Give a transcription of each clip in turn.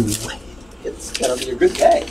Ooh, it's gonna be a good day.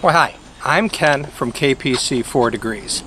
Well, hi, I'm Ken from KPC 4 Degrees,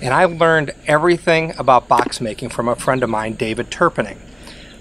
and I learned everything about box making from a friend of mine, David Turpening.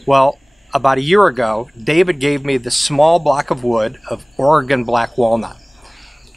Well, about a year ago, David gave me the small block of wood of Oregon black walnut.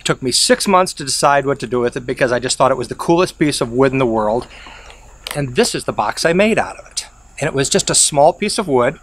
It took me six months to decide what to do with it because I just thought it was the coolest piece of wood in the world. And this is the box I made out of it. And it was just a small piece of wood.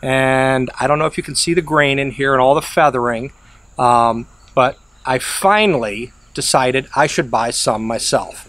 And I don't know if you can see the grain in here and all the feathering, um, but I finally decided I should buy some myself.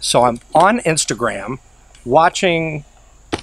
So I'm on Instagram watching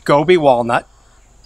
Goby Walnut,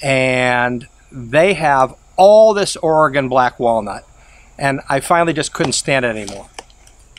and they have all this Oregon black walnut, and I finally just couldn't stand it anymore.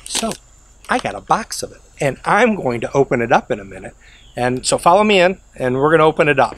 So I got a box of it, and I'm going to open it up in a minute. And so follow me in, and we're going to open it up.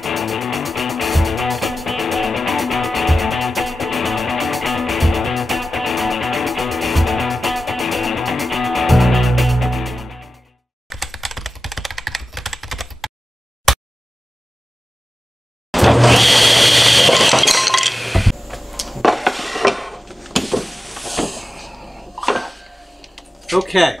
Okay,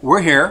we're here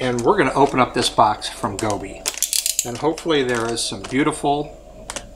and we're going to open up this box from Goby. And hopefully there is some beautiful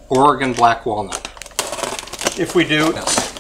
Oregon black walnut. If we do, yes.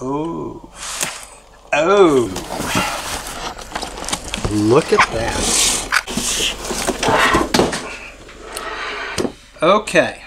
Oh, oh, look at that. Okay.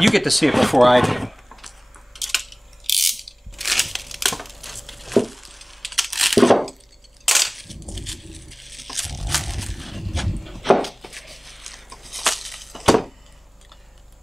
You get to see it before I do.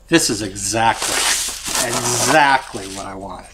This is exactly, exactly what I wanted.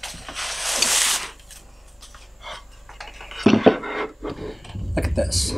Look at this.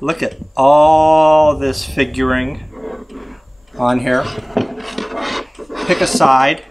Look at all this figuring on here pick a side,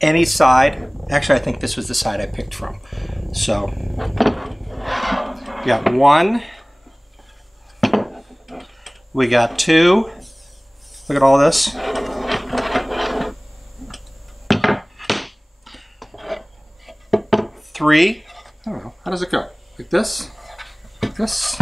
any side. Actually, I think this was the side I picked from. So, we got one. We got two. Look at all this. Three. I don't know. How does it go? Like this? Like this?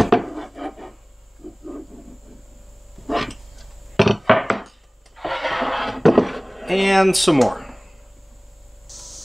And some more.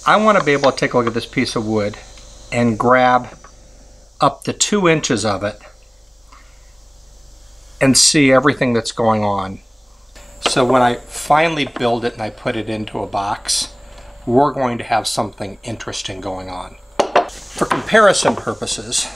I want to be able to take a look at this piece of wood and grab up to two inches of it and see everything that's going on. So when I finally build it and I put it into a box, we're going to have something interesting going on. For comparison purposes,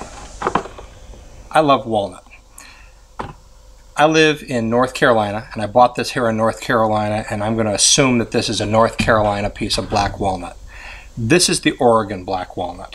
I love walnut. I live in North Carolina, and I bought this here in North Carolina, and I'm going to assume that this is a North Carolina piece of black walnut. This is the Oregon black walnut.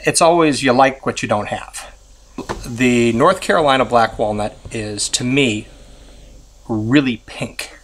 It's always you like what you don't have. The North Carolina black walnut is, to me, really pink.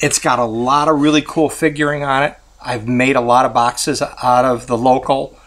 It's got a lot of really cool figuring on it. I've made a lot of boxes out of the local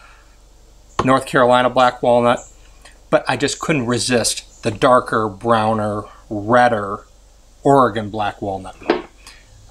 North Carolina black walnut, but I just couldn't resist the darker, browner, redder Oregon black walnut.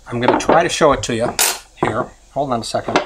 I'm going to try to show it to you here. Hold on a second.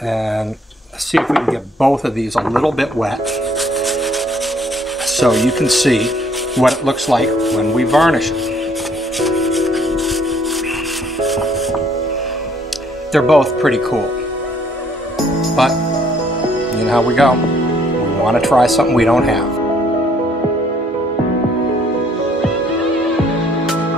And see if we can get both of these a little bit wet so you can see what it looks like when we varnish it. They're both pretty cool. But, you know how we go. We want to try something we don't have.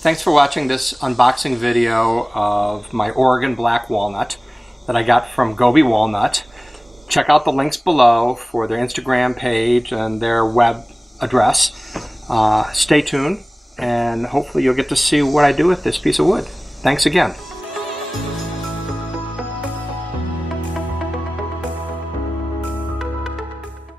Thanks for watching this unboxing video of my Oregon Black Walnut that I got from Goby Walnut. Check out the links below for their Instagram page and their web address. Uh, stay tuned and hopefully you'll get to see what I do with this piece of wood. Thanks again.